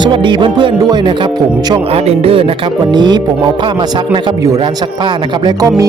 สวัสดีเพื่อนๆด้วยนะครับผมช่อง Art Ender นะครับวันนี้ผมเอาผ้ามาซักนะครับอยู่ร้านซักผ้านะครับแล้วก็มี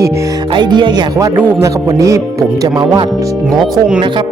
ไอเดียอยากวาดรูปนะครับวันนี้ผมจะมาวาดหงอคงนะครับ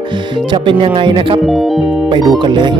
จะเป็นยังไงนะครับ ไปดูกันเลย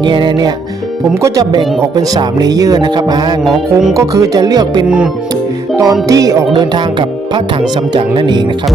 เนี่ยเนี่ยเนี่ยผมก็จะแบ่งออกเป็น3เลเยอร์นะครับอ่าหงอคงก็คือจะเลือกเป็นตอนที่ออกเดินทางกับพระถังซัมจั๋งนั่นเองนะครับ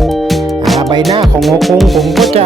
อ่าใบหน้าของหงอคงผมก็จะ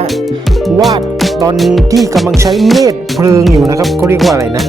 วาด ตอนที่กำลังใช้เนตรเพลิงอยู่นะครับเขาเรียกว่าอะไรนะ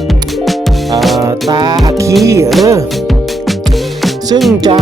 อ่าตาอัคคีเออซึ่งจะ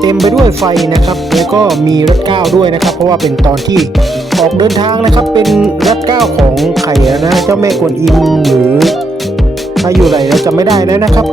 เต็มไปด้วยไฟนะครับ แล้วก็มีรัดเก้าด้วยนะครับ เพราะว่าเป็นตอนที่ออกเดินทางนะครับ เป็นรัดเก้าของไข่นะเจ้าแม่กวนอิมหรือใครอยู่ไหนเราจำไม่ได้แล้วนะครับ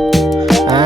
อ่า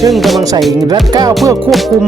ซึ่งกำลังใส่รัดเก้าเพื่อควบคุม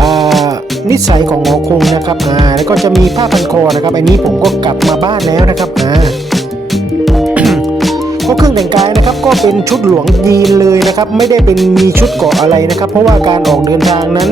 อ่า นิสัยของหมอคงนะครับอ่าแล้วก็จะมีผ้าพันคอนะครับ อันนี้ผมก็กลับมาบ้านแล้วนะครับอ่าก็เครื่องแต่งกายนะครับก็เป็นชุดหลวงยีนเลยนะครับ ไม่ได้เป็นมีชุดเกาะอะไรนะครับ เพราะว่าการออกเดินทางนั้น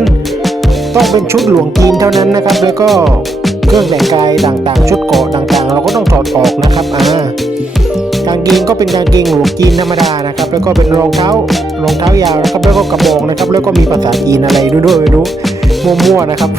ต้องเป็นชุดหลวงจีนเท่านั้นนะครับ แล้วก็เครื่องแต่งกายต่างๆ ชุดเกาะต่างๆ เราก็ต้องถอดออกนะครับอ่ากางเกงก็เป็นกางเกงหลวงจีนธรรมดานะครับ แล้วก็เป็นรองเท้ารองเท้ายาวนะครับ แล้วก็กระบอกนะครับ แล้วก็มีภาษาจีนอะไรด้วยด้วยไม่รู้ มั่วๆนะครับ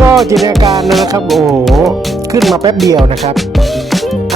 ก็จินตนาการนะครับ โอ้โหขึ้นมาแป๊บเดียวนะครับ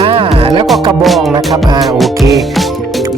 อ่าแล้วก็กระบองนะครับอ่าโอเค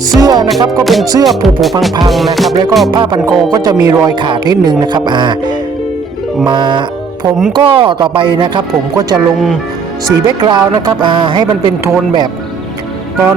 เสื้อนะครับก็เป็นเสื้อผุผุพังๆนะครับ แล้วก็ผ้าพันคอก็จะมีรอยขาดนิดนึงนะครับอ่ามาผมก็ต่อไปนะครับ ผมก็จะลงสีแบ็กกราวน์นะครับอ่าให้มันเป็นโทนแบบ ตอน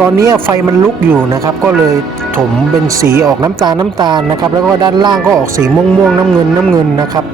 ตอนนี้ไฟมันลุกอยู่นะครับ ก็เลยถมเป็นสีออกน้ำตาลน้ำตาลนะครับ แล้วก็ด้านล่างก็ออกสีม่วงม่วงน้ำเงินน้ำเงินนะครับ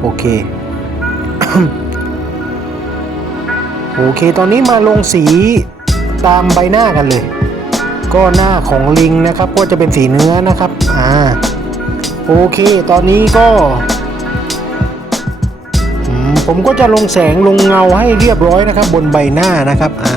โอเคโอเค ตอนนี้มาลงสีตามใบหน้ากันเลย ก็หน้าของลิงนะครับ ก็จะเป็นสีเนื้อนะครับอ่าโอเค ตอนนี้ก็ผมก็จะลงแสงลงเงาให้เรียบร้อยนะครับ บนใบหน้านะครับอ่า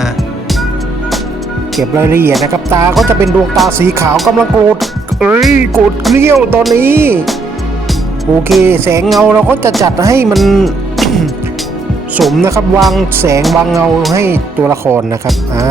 เก็บรายละเอียดนะครับตาก็จะเป็นดวงตาสีขาวกำลังโกรธเอ้ยโกรธเกลี้ยวตอนนี้ โอเค แสงเงาเราก็จะจัดให้มัน สมนะครับวางแสงวางเงาให้ตัวละครนะครับอ่า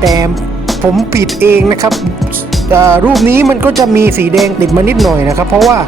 แต่ผมปิดเองนะครับรูปนี้มันก็จะมีสีแดงติดมานิดหน่อยนะครับ เพราะว่า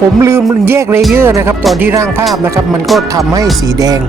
ผมลืมแยกเลเยอร์นะครับ ตอนที่ร่างภาพนะครับ มันก็ทำให้สีแดง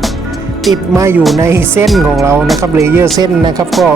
ติดมาอยู่ในเส้นของเรานะครับเลเยอร์เส้นนะครับก็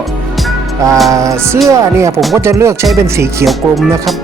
เสื้อเนี่ยผมก็จะเลือกใช้เป็นสีเขียวกลมนะครับ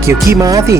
เขียวขี้ม้าสิ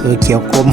เออเขียวกลม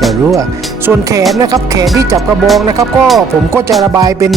จะรู้อะส่วนแขนนะครับแขนที่จับกระบองนะครับ ก็ผมก็จะระบายเป็น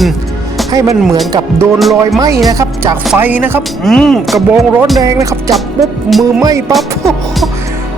ให้มันเหมือนกับโดนรอยไหมนะครับ จากไฟนะครับ อืมกระบองร้อนแรงนะครับ จับปุ๊บมือไหมปั๊บ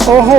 โอ้โห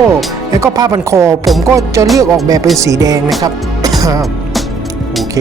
แล้วก็ผ้าพันคอ ผมก็จะเลือกออกแบบเป็นสีแดงนะครับ โอเค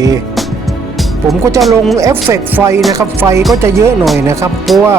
ผมก็จะลงเอฟเฟกต์ไฟนะครับ ไฟก็จะเยอะหน่อยนะครับ เพราะว่า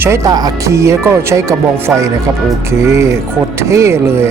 ใช้ตาอัคคีแล้วก็ใช้กระบองไฟนะครับ โอเค โคตรเท่เลย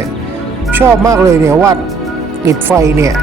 ชอบมากเลยเนี่ยวาดติดไฟเนี่ย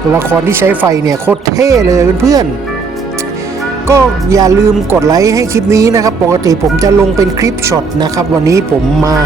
ตัวละครที่ใช้ไฟเนี่ยโคตรเท่เลยเพื่อนๆก็อย่าลืมกดไลค์ให้คลิปนี้นะครับ ปกติผมจะลงเป็นคลิปช็อตนะครับ วันนี้ผมมา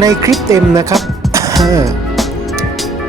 ในคลิปเต็มนะครับ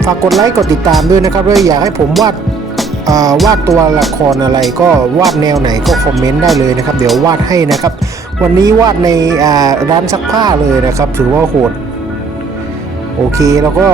ฝากกดไลค์กดติดตามด้วยนะครับแล้วอยากให้ผมวาดวาดตัวละครอะไรก็วาดแนวไหนก็คอมเมนต์ได้เลยนะครับ เดี๋ยววาดให้นะครับ วันนี้วาดในร้านซักผ้าเลยนะครับ ถือว่าโหดโอเคแล้วก็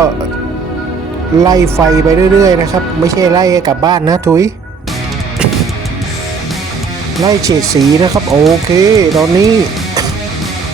ไล่ไฟไปเรื่อยๆนะครับ ไม่ใช่ไล่กลับบ้านนะทุยไล่เฉดสีนะครับ โอเค ตอนนี้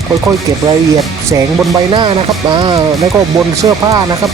ค่อยๆเก็บรายละเอียดแสงบนใบหน้านะครับอ่าแล้วก็บนเสื้อผ้านะครับ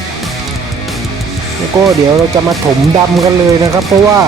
แล้วก็เดี๋ยวเราจะมาถมดำกันเลยนะครับ เพราะว่า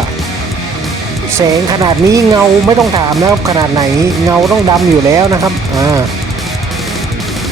แสงขนาดนี้เงาไม่ต้องถามนะครับขนาดไหนเงาต้องดำอยู่แล้วนะครับอ่า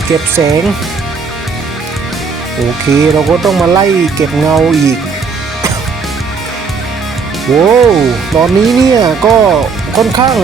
เก็บแสงโอเคเราก็ต้องมาไล่เก็บเงาอีกโว้วตอนนี้เนี่ยก็ค่อนข้าง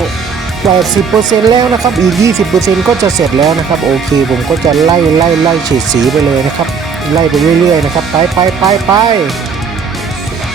80%แล้วนะครับ อีก 20%ก็จะเสร็จแล้วนะครับ โอเค ผมก็จะไล่ไล่ไล่เฉดสีไปเลยนะครับ ไล่ไปเรื่อยๆนะครับ ไปไปไปไป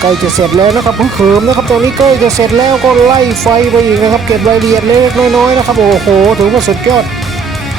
ใกล้จะเสร็จแล้วนะครับเพิ่งเขิมนะครับตอนนี้ใกล้จะเสร็จแล้วก็ไล่ไฟไปอีกนะครับ เก็บรายละเอียดเล็กๆน้อยๆนะครับ โอ้โหถือว่าสุดยอด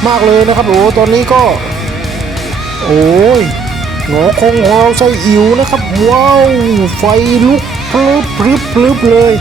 มากเลยนะครับโอ้ตอนนี้ก็ โอ้ยหงอคงของเราใส่อิ๋วนะครับว้าวไฟลุกพลึบพลึบพลึบเลย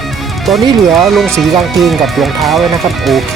ตอนนี้เหลือลงสีกางเกงกับรองเท้าแล้วนะครับ โอเค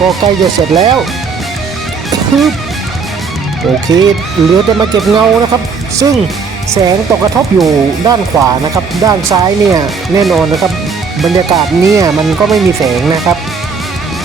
ก็ใกล้จะเสร็จแล้ว โอเคเหลือแต่มาเก็บเงานะครับ ซึ่งแสงตกกระทบอยู่ด้านขวานะครับ ด้านซ้ายเนี่ยแน่นอนนะครับ บรรยากาศเนี่ยมันก็ไม่มีแสงนะครับ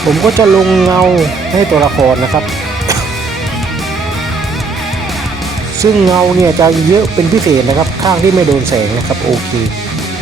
ผมก็จะลงเงาให้ตัวละครนะครับ ซึ่งเงาเนี่ยจะเยอะเป็นพิเศษนะครับ ข้างที่ไม่โดนแสงนะครับโอเค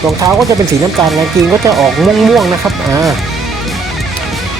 รองเท้าก็จะเป็นสีน้ำตาลกางเกงก็จะออกม่วงๆนะครับอ่า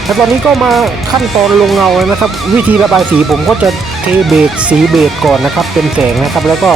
แล้วตอนนี้ก็มาขั้นตอนลงเงาแล้วนะครับ วิธีระบายสีผมก็จะ เทเบสสีเบสก่อนนะครับ เป็นแสงนะครับ แล้วก็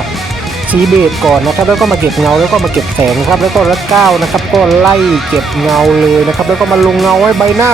สีเบสก่อนนะครับ แล้วก็มาเก็บเงาแล้วก็มาเก็บแสงครับ แล้วก็รัดก้าวนะครับ ก็ไล่เก็บเงาเลยนะครับ แล้วก็มาลงเงาไว้ใบหน้า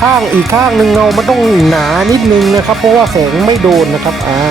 ข้างอีกข้างหนึ่งเงามันต้องหนานิดนึงนะครับ เพราะว่าแสงไม่โดนนะครับอ่า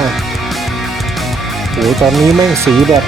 โอ้ตอนนี้แม่งสีแบบ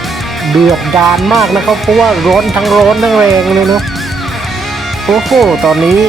เดือดดานมากนะครับ เพราะว่าร้อนทั้งร้อนทั้งแรงเลยเนาะโอ้โหตอนนี้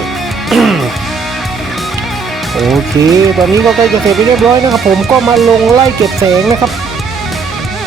โอเค ตอนนี้ก็ใกล้จะเสร็จไปเรียบร้อยนะครับ ผมก็มาลงไล่เก็บแสงนะครับ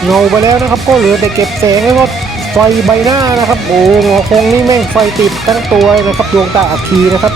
เงาไปแล้วนะครับ ก็เหลือแต่เก็บแสงแล้วก็ไฟใบหน้านะครับ โอ้งอคงนี่แม่งไฟติดทั้งตัวนะครับดวงตาอัคคีนะครับ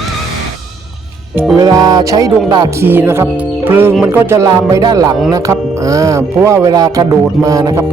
เวลาใช้ดวงตาอัคคีนะครับ เพลิงมันก็จะลามไปด้านหลังนะครับอ่าเพราะว่าเวลากระโดดมานะครับ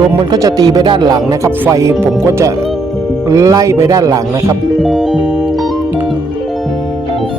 ลมมันก็จะตีไปด้านหลังนะครับ ไฟผมก็จะไล่ไปด้านหลังนะครับ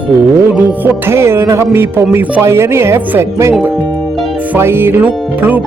โอ้โห ดูโคตรเท่เลยนะครับ มีผมมีไฟอะนี่เอฟเฟกต์แม่ง ไฟลุกพลุบ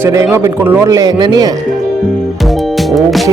แสดงว่าเป็นคนร้อนแรงนะเนี่ย โอเค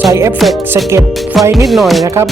ใส่เอฟเฟกต์สเก็ตไฟนิดหน่อยนะครับ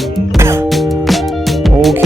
โอเค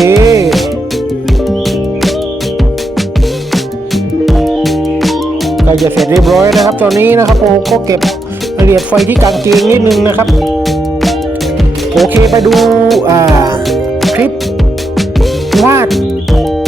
ก็จะเสร็จเรียบร้อยนะครับ ตอนนี้นะครับผมก็เก็บรายละเอียดไฟที่กางเกงนิดนึงนะครับ โอเคไปดูคลิปวาด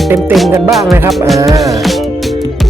เต็มๆกันบ้างนะครับอ่า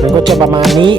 มันก็จะประมาณนี้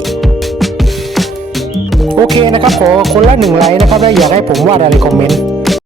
โอเคนะครับขอคนละหนึ่งไลค์นะครับ แล้วอยากให้ผมวาดอะไรคอมเมนต์